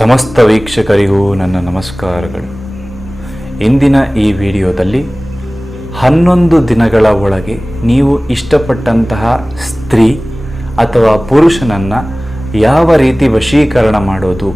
ಸಮಸ್ತ ವೀಕ್ಷಕರಿಗೂ ನನ್ನ ನಮಸ್ಕಾರಗಳು. ಇಂದಿನ ಈ ವಿಡಿಯೋದಲ್ಲಿ ಹನ್ನೊಂದು ದಿನಗಳ ಒಳಗೆ ನೀವು ಇಷ್ಟಪಟ್ಟಂತಹ ಸ್ತ್ರೀ ಅಥವಾ ಪುರುಷನನ್ನು ಯಾವ ರೀತಿ ವಶೀಕರಣ ಮಾಡೋದು,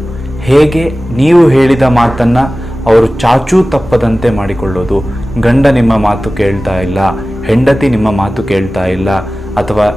ಹೇಗೆ ನೀವು ಹೇಳಿದ ಮಾತನ್ನು ಅವರು ಚಾಚೂ ತಪ್ಪದಂತೆ ಮಾಡಿಕೊಳ್ಳೋದು, ಗಂಡ ನಿಮ್ಮ ಮಾತು ಕೇಳ್ತಾ ಇಲ್ಲ, ಹೆಂಡತಿ ನಿಮ್ಮ ಮಾತು ಕೇಳ್ತಾ ಇಲ್ಲ, ಅಥವಾ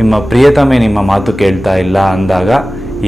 ನಿಮ್ಮ ಪ್ರಿಯತಮೆ ನಿಮ್ಮ ಮಾತು ಕೇಳ್ತಾ ಇಲ್ಲ ಅಂದಾಗ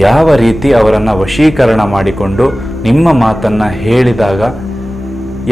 ಯಾವ ರೀತಿ ಅವರನ್ನು ವಶೀಕರಣ ಮಾಡಿಕೊಂಡು ನಿಮ್ಮ ಮಾತನ್ನು ಹೇಳಿದಾಗ,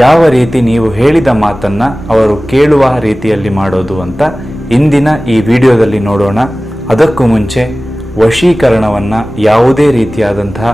ಯಾವ ರೀತಿ ನೀವು ಹೇಳಿದ ಮಾತನ್ನು ಅವರು ಕೇಳುವ ರೀತಿಯಲ್ಲಿ ಮಾಡೋದು ಅಂತ ಇಂದಿನ ಈ ವಿಡಿಯೋದಲ್ಲಿ ನೋಡೋಣ. ಅದಕ್ಕೂ ಮುಂಚೆ ವಶೀಕರಣವನ್ನು ಯಾವುದೇ ರೀತಿಯಾದಂತಹ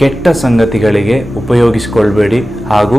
ಕೆಟ್ಟ ಸಂಗತಿಗಳಿಗೆ ಉಪಯೋಗಿಸಿಕೊಳ್ಬೇಡಿ ಹಾಗೂ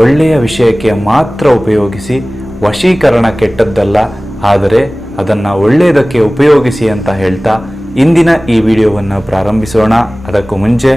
ಒಳ್ಳೆಯ ವಿಷಯಕ್ಕೆ ಮಾತ್ರ ಉಪಯೋಗಿಸಿ, ವಶೀಕರಣ ಕೆಟ್ಟದ್ದಲ್ಲ, ಆದರೆ ಅದನ್ನು ಒಳ್ಳೆಯದಕ್ಕೆ ಉಪಯೋಗಿಸಿ ಅಂತ ಹೇಳ್ತಾ ಇಂದಿನ ಈ ವಿಡಿಯೋವನ್ನು ಪ್ರಾರಂಭಿಸೋಣ. ಅದಕ್ಕೂ ಮುಂಚೆ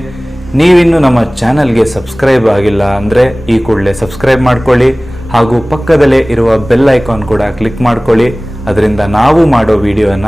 ನೀವಿನ್ನು ನಮ್ಮ ಚಾನಲ್ಗೆ ಸಬ್ಸ್ಕ್ರೈಬ್ ಆಗಿಲ್ಲ ಅಂದರೆ ಈ ಕೂಡಲೇ ಸಬ್ಸ್ಕ್ರೈಬ್ ಮಾಡ್ಕೊಳ್ಳಿ. ಹಾಗೂ ಪಕ್ಕದಲ್ಲೇ ಇರುವ ಬೆಲ್ ಐಕಾನ್ ಕೂಡ ಕ್ಲಿಕ್ ಮಾಡ್ಕೊಳ್ಳಿ. ಅದರಿಂದ ನಾವು ಮಾಡೋ ವಿಡಿಯೋನ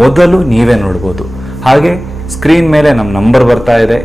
ಮೊದಲು ನೀವೇ ನೋಡ್ಬೋದು. ಹಾಗೆ ಸ್ಕ್ರೀನ್ ಮೇಲೆ ನಮ್ಮ ನಂಬರ್ ಬರ್ತಾ ಇದೆ.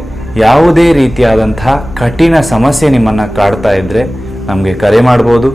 ಯಾವುದೇ ರೀತಿಯಾದಂತಹ ಕಠಿಣ ಸಮಸ್ಯೆ ನಿಮ್ಮನ್ನು ಕಾಡ್ತಾ ಇದ್ದರೆ ನಮಗೆ ಕರೆ ಮಾಡ್ಬೋದು.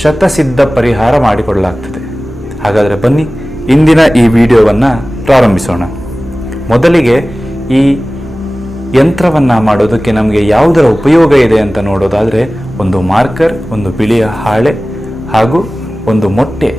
ಶತಸಿದ್ಧ ಪರಿಹಾರ ಮಾಡಿಕೊಡಲಾಗ್ತದೆ. ಹಾಗಾದರೆ ಬನ್ನಿ, ಇಂದಿನ ಈ ವಿಡಿಯೋವನ್ನು ಪ್ರಾರಂಭಿಸೋಣ. ಮೊದಲಿಗೆ ಈ ಯಂತ್ರವನ್ನು ಮಾಡೋದಕ್ಕೆ ನಮಗೆ ಯಾವುದರ ಉಪಯೋಗ ಇದೆ ಅಂತ ನೋಡೋದಾದರೆ ಒಂದು ಮಾರ್ಕರ್, ಒಂದು ಬಿಳಿಯ ಹಾಳೆ ಹಾಗೂ ಒಂದು ಮೊಟ್ಟೆ.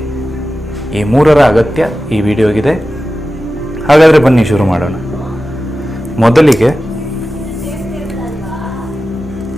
ಈ ಮೂರರ ಅಗತ್ಯ ಈ ವಿಡಿಯೋಗಿದೆ. ಹಾಗಾದರೆ ಬನ್ನಿ ಶುರು ಮಾಡೋಣ. ಮೊದಲಿಗೆ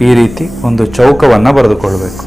ಈ ರೀತಿ ಒಂದು ಚೌಕವನ್ನು ಬರೆದುಕೊಳ್ಬೇಕು.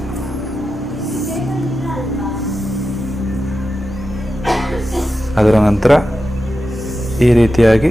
ಅದರ ನಂತರ ಈ ರೀತಿಯಾಗಿ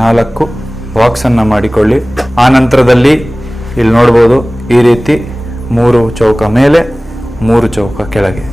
ನಾಲ್ಕು ಬಾಕ್ಸನ್ನು ಮಾಡಿಕೊಳ್ಳಿ. ಆ ನಂತರದಲ್ಲಿ ಇಲ್ಲಿ ನೋಡ್ಬೋದು ಈ ರೀತಿ ಮೂರು ಚೌಕ ಮೇಲೆ, ಮೂರು ಚೌಕ ಕೆಳಗೆ.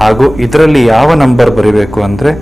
ಹಾಗೂ ಇದರಲ್ಲಿ ಯಾವ ನಂಬರ್ ಬರಿಬೇಕು ಅಂದರೆ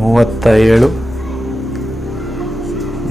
ಮೂವತ್ತ ಏಳು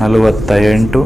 ನಲವತ್ತ ಎಂಟು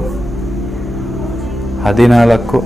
ಹದಿನಾಲ್ಕು,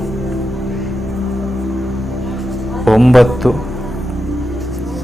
ಒಂಬತ್ತು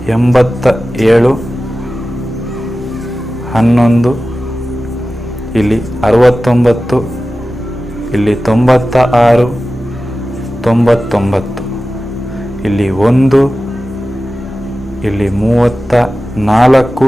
ಎಂಬತ್ತ ಏಳು ಹನ್ನೊಂದು, ಇಲ್ಲಿ ಅರವತ್ತೊಂಬತ್ತು, ಇಲ್ಲಿ ತೊಂಬತ್ತ ಆರು ತೊಂಬತ್ತೊಂಬತ್ತು, ಇಲ್ಲಿ ಒಂದು, ಇಲ್ಲಿ ಮೂವತ್ತ ನಾಲ್ಕು,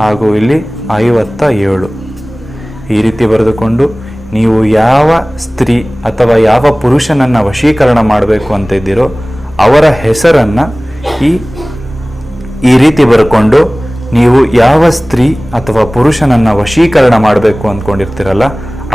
ಹಾಗೂ ಇಲ್ಲಿ ಐವತ್ತ ಏಳು. ಈ ರೀತಿ ಬರೆದುಕೊಂಡು ನೀವು ಯಾವ ಸ್ತ್ರೀ ಅಥವಾ ಯಾವ ಪುರುಷನನ್ನು ವಶೀಕರಣ ಮಾಡಬೇಕು ಅಂತ ಇದ್ದೀರೋ ಅವರ ಹೆಸರನ್ನು ಈ ಈ ರೀತಿ ಬರ್ಕೊಂಡು ನೀವು ಯಾವ ಸ್ತ್ರೀ ಅಥವಾ ಪುರುಷನನ್ನು ವಶೀಕರಣ ಮಾಡಬೇಕು ಅಂದ್ಕೊಂಡಿರ್ತೀರಲ್ಲ,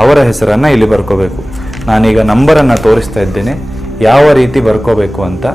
ಅವರ ಹೆಸರನ್ನು ಇಲ್ಲಿ ಬರ್ಕೋಬೇಕು. ನಾನೀಗ ನಂಬರನ್ನು ತೋರಿಸ್ತಾ ಇದ್ದೇನೆ. ಯಾವ ರೀತಿ ಬರ್ಕೋಬೇಕು ಅಂತ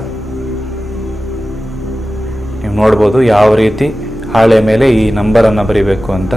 ನೀವು ನೋಡ್ಬೋದು ಯಾವ ರೀತಿ ಹಾಳೆ ಮೇಲೆ ಈ ನಂಬರನ್ನು ಬರಿಬೇಕು ಅಂತ.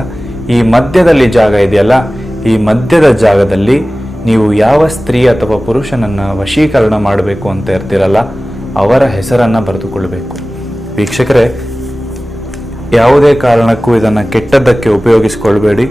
ಈ ಮಧ್ಯದಲ್ಲಿ ಜಾಗ ಇದೆಯಲ್ಲ, ಈ ಮಧ್ಯದ ಜಾಗದಲ್ಲಿ ನೀವು ಯಾವ ಸ್ತ್ರೀ ಅಥವಾ ಪುರುಷನನ್ನು ವಶೀಕರಣ ಮಾಡಬೇಕು ಅಂತ ಇರ್ತೀರಲ್ಲ, ಅವರ ಹೆಸರನ್ನು ಬರೆದುಕೊಳ್ಬೇಕು. ವೀಕ್ಷಕರೇ, ಯಾವುದೇ ಕಾರಣಕ್ಕೂ ಇದನ್ನು ಕೆಟ್ಟದ್ದಕ್ಕೆ ಉಪಯೋಗಿಸಿಕೊಳ್ಬೇಡಿ,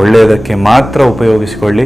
ಒಳ್ಳೆಯದಕ್ಕೆ ಮಾತ್ರ ಉಪಯೋಗಿಸಿಕೊಳ್ಳಿ.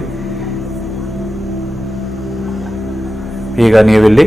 ಈಗ ನೀವಿಲ್ಲಿ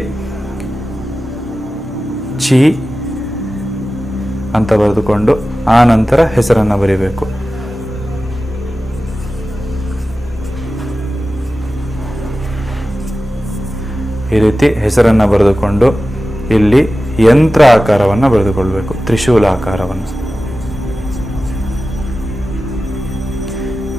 ಚಿ ಅಂತ ಬರೆದುಕೊಂಡು ಆ ನಂತರ ಹೆಸರನ್ನು ಬರೀಬೇಕು. ಈ ರೀತಿ ಹೆಸರನ್ನು ಬರೆದುಕೊಂಡು ಇಲ್ಲಿ ಯಂತ್ರ ಆಕಾರವನ್ನು ಬರೆದುಕೊಳ್ಬೇಕು ತ್ರಿಶೂಲ ಆಕಾರವನ್ನು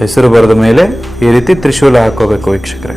ಹೆಸರು ಬರೆದ ಮೇಲೆ ಈ ರೀತಿ ತ್ರಿಶೂಲ ಹಾಕೋಬೇಕು ವೀಕ್ಷಕರೇ.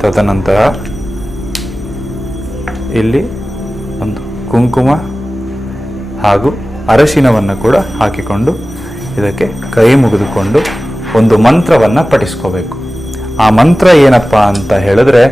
ತದನಂತರ ಇಲ್ಲಿ ಒಂದು ಕುಂಕುಮ ಹಾಗೂ ಅರಶಿನವನ್ನು ಕೂಡ ಹಾಕಿಕೊಂಡು ಇದಕ್ಕೆ ಕೈ ಮುಗಿದುಕೊಂಡು ಒಂದು ಮಂತ್ರವನ್ನು ಪಠಿಸ್ಕೋಬೇಕು. ಆ ಮಂತ್ರ ಏನಪ್ಪ ಅಂತ ಹೇಳಿದ್ರೆ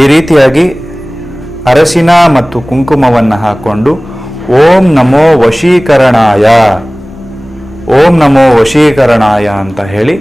ಈ ರೀತಿಯಾಗಿ ಅರಶಿನ ಮತ್ತು ಕುಂಕುಮವನ್ನು ಹಾಕ್ಕೊಂಡು ಓಂ ನಮೋ ವಶೀಕರಣಾಯ. ಓಂ ನಮೋ ವಶೀಕರಣಾಯ ಅಂತ ಹೇಳಿ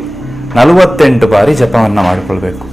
ನಲವತ್ತೆಂಟು ಬಾರಿ ಜಪವನ್ನು ಮಾಡಿಕೊಳ್ಬೇಕು.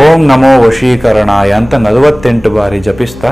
ಓಂ ನಮೋ ವಶೀಕರಣಾಯ ಅಂತ ನಲವತ್ತೆಂಟು ಬಾರಿ ಜಪಿಸ್ತಾ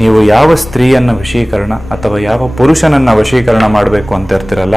ನೀವು ಯಾವ ಸ್ತ್ರೀಯನ್ನು ವಶೀಕರಣ ಅಥವಾ ಯಾವ ಪುರುಷನನ್ನು ವಶೀಕರಣ ಮಾಡಬೇಕು ಅಂತ ಇರ್ತಿರಲ್ಲ,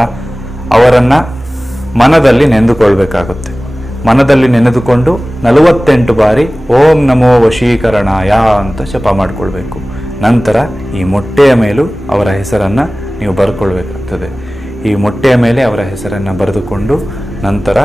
ಅವರನ್ನು ಮನದಲ್ಲಿ ನೆಂದುಕೊಳ್ಬೇಕಾಗುತ್ತೆ. ಮನದಲ್ಲಿ ನೆನೆದುಕೊಂಡು ನಲವತ್ತೆಂಟು ಬಾರಿ ಓಂ ನಮೋ ವಶೀಕರಣಾಯ ಅಂತ ಜಪ ಮಾಡಿಕೊಳ್ಬೇಕು. ನಂತರ ಈ ಮೊಟ್ಟೆಯ ಮೇಲೂ ಅವರ ಹೆಸರನ್ನು ನೀವು ಬರ್ಕೊಳ್ಬೇಕಾಗ್ತದೆ. ಈ ಮೊಟ್ಟೆಯ ಮೇಲೆ ಅವರ ಹೆಸರನ್ನು ಬರೆದುಕೊಂಡು ನಂತರ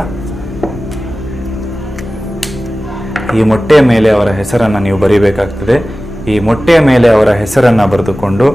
ಈ ಮೊಟ್ಟೆಯ ಮೇಲೆ ಅವರ ಹೆಸರನ್ನು ನೀವು ಬರೀಬೇಕಾಗ್ತದೆ. ಈ ಮೊಟ್ಟೆಯ ಮೇಲೆ ಅವರ ಹೆಸರನ್ನು ಬರೆದುಕೊಂಡು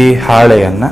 ಈ ಹಾಳೆಯನ್ನು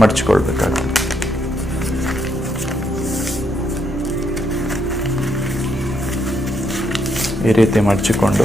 ಮಡಚಿಕೊಳ್ಬೇಕಾಗ್ತದೆ. ಈ ರೀತಿ ಮಡಚಿಕೊಂಡು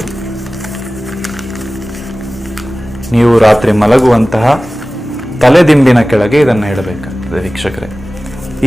ನೀವು ರಾತ್ರಿ ಮಲಗುವಂತಹ ತಲೆದಿಂಬಿನ ಕೆಳಗೆ ಇದನ್ನು ಇಡಬೇಕಾಗ್ತದೆ ವೀಕ್ಷಕರೇ.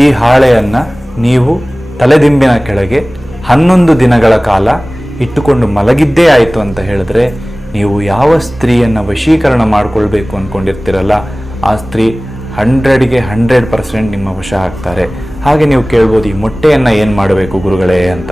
ಈ ಹಾಳೆಯನ್ನು ನೀವು ತಲೆದಿಂಬಿನ ಕೆಳಗೆ ಹನ್ನೊಂದು ದಿನಗಳ ಕಾಲ ಇಟ್ಟುಕೊಂಡು ಮಲಗಿದ್ದೇ ಆಯಿತು ಅಂತ ಹೇಳಿದ್ರೆ ನೀವು ಯಾವ ಸ್ತ್ರೀಯನ್ನು ವಶೀಕರಣ ಮಾಡಿಕೊಳ್ಬೇಕು ಅಂದ್ಕೊಂಡಿರ್ತೀರಲ್ಲ ಆ ಸ್ತ್ರೀ ಹಂಡ್ರೆಡ್ಗೆ ಹಂಡ್ರೆಡ್ ಪರ್ಸೆಂಟ್ ನಿಮ್ಮ ವಶ ಆಗ್ತಾರೆ. ಹಾಗೆ ನೀವು ಕೇಳ್ಬೋದು ಈ ಮೊಟ್ಟೆಯನ್ನು ಏನು ಮಾಡಬೇಕು ಗುರುಗಳೇ ಅಂತ.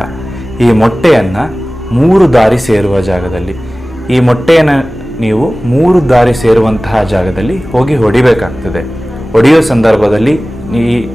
ಈ ಮೊಟ್ಟೆಯನ್ನು ಮೂರು ದಾರಿ ಸೇರುವ ಜಾಗದಲ್ಲಿ. ಈ ಮೊಟ್ಟೆಯನ್ನು ನೀವು ಮೂರು ದಾರಿ ಸೇರುವಂತಹ ಜಾಗದಲ್ಲಿ ಹೋಗಿ ಹೊಡಿಬೇಕಾಗ್ತದೆ. ಹೊಡೆಯೋ ಸಂದರ್ಭದಲ್ಲಿ ಈ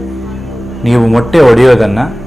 ನೀವು ಮೊಟ್ಟೆ ಹೊಡೆಯೋದನ್ನು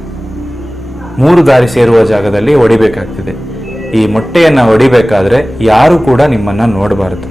ಮೂರು ದಾರಿ ಸೇರುವ ಜಾಗದಲ್ಲಿ ಹೊಡಿಬೇಕಾಗ್ತದೆ. ಈ ಮೊಟ್ಟೆಯನ್ನು ಹೊಡಿಬೇಕಾದ್ರೆ ಯಾರೂ ಕೂಡ ನಿಮ್ಮನ್ನು ನೋಡಬಾರದು.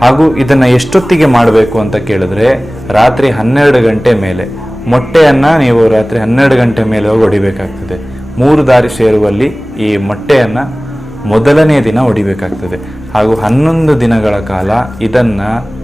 ಹಾಗೂ ಇದನ್ನು ಎಷ್ಟೊತ್ತಿಗೆ ಮಾಡಬೇಕು ಅಂತ ಕೇಳಿದ್ರೆ ರಾತ್ರಿ ಹನ್ನೆರಡು ಗಂಟೆ ಮೇಲೆ. ಮೊಟ್ಟೆಯನ್ನು ನೀವು ರಾತ್ರಿ ಹನ್ನೆರಡು ಗಂಟೆ ಮೇಲೆ ಹೋಗಿ ಹೊಡಿಬೇಕಾಗ್ತದೆ. ಮೂರು ದಾರಿ ಸೇರುವಲ್ಲಿ ಈ ಮೊಟ್ಟೆಯನ್ನು ಮೊದಲನೇ ದಿನ ಹೊಡಿಬೇಕಾಗ್ತದೆ ಹಾಗೂ ಹನ್ನೊಂದು ದಿನಗಳ ಕಾಲ ಇದನ್ನು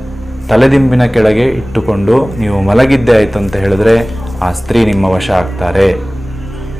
ತಲೆದಿಂಬಿನ ಕೆಳಗೆ ಇಟ್ಟುಕೊಂಡು ನೀವು ಮಲಗಿದ್ದೆ ಆಯಿತು ಅಂತ ಹೇಳಿದ್ರೆ ಆ ಸ್ತ್ರೀ ನಿಮ್ಮ ವಶ ಆಗ್ತಾರೆ.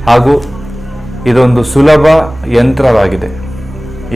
ಹಾಗೂ ಇದೊಂದು ಸುಲಭ ಯಂತ್ರವಾಗಿದೆ.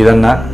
ಇದನ್ನು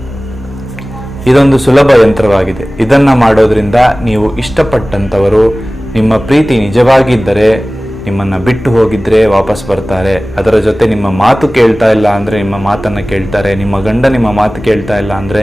ಇದೊಂದು ಸುಲಭ ಯಂತ್ರವಾಗಿದೆ. ಇದನ್ನು ಮಾಡೋದ್ರಿಂದ ನೀವು ಇಷ್ಟಪಟ್ಟಂಥವರು ನಿಮ್ಮ ಪ್ರೀತಿ ನಿಜವಾಗಿದ್ದರೆ ನಿಮ್ಮನ್ನು ಬಿಟ್ಟು ಹೋಗಿದ್ರೆ ವಾಪಸ್ ಬರ್ತಾರೆ. ಅದರ ಜೊತೆ ನಿಮ್ಮ ಮಾತು ಕೇಳ್ತಾ ಇಲ್ಲ ಅಂದರೆ ನಿಮ್ಮ ಮಾತನ್ನು ಕೇಳ್ತಾರೆ. ನಿಮ್ಮ ಗಂಡ ನಿಮ್ಮ ಮಾತು ಕೇಳ್ತಾ ಇಲ್ಲ ಅಂದರೆ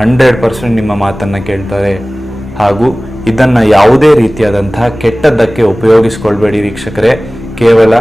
ಹಂಡ್ರೆಡ್ ಪರ್ಸೆಂಟ್ ನಿಮ್ಮ ಮಾತನ್ನು ಕೇಳ್ತಾರೆ. ಹಾಗೂ ಇದನ್ನು ಯಾವುದೇ ರೀತಿಯಾದಂತಹ ಕೆಟ್ಟದ್ದಕ್ಕೆ ಉಪಯೋಗಿಸ್ಕೊಳ್ಬೇಡಿ ವೀಕ್ಷಕರೇ. ಕೇವಲ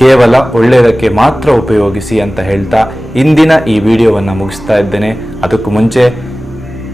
ಕೇವಲ ಒಳ್ಳೆಯದಕ್ಕೆ ಮಾತ್ರ ಉಪಯೋಗಿಸಿ ಅಂತ ಹೇಳ್ತಾ ಇಂದಿನ ಈ ವಿಡಿಯೋವನ್ನು ಮುಗಿಸ್ತಾ ಇದ್ದೇನೆ. ಅದಕ್ಕೂ ಮುಂಚೆ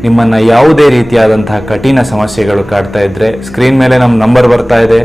ನಿಮ್ಮನ್ನು ಯಾವುದೇ ರೀತಿಯಾದಂತಹ ಕಠಿಣ ಸಮಸ್ಯೆಗಳು ಕಾಡ್ತಾ ಇದ್ದರೆ ಸ್ಕ್ರೀನ್ ಮೇಲೆ ನಮ್ಮ ನಂಬರ್ ಬರ್ತಾ ಇದೆ.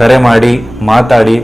ಕರೆ ಮಾಡಿ, ಮಾತಾಡಿ,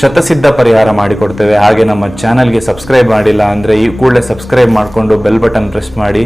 ಶತಸಿದ್ಧ ಪರಿಹಾರ ಮಾಡಿಕೊಡ್ತೇವೆ. ಹಾಗೆ ನಮ್ಮ ಚಾನಲ್ಗೆ ಸಬ್ಸ್ಕ್ರೈಬ್ ಮಾಡಿಲ್ಲ ಅಂದರೆ ಈ ಕೂಡಲೇ ಸಬ್ಸ್ಕ್ರೈಬ್ ಮಾಡಿಕೊಂಡು ಬೆಲ್ ಬಟನ್ ಪ್ರೆಸ್ ಮಾಡಿ.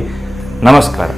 ನಮಸ್ಕಾರ.